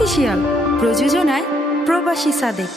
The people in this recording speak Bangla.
অফিসিয়াল প্রযোজনায় প্রবাসী সাদেক।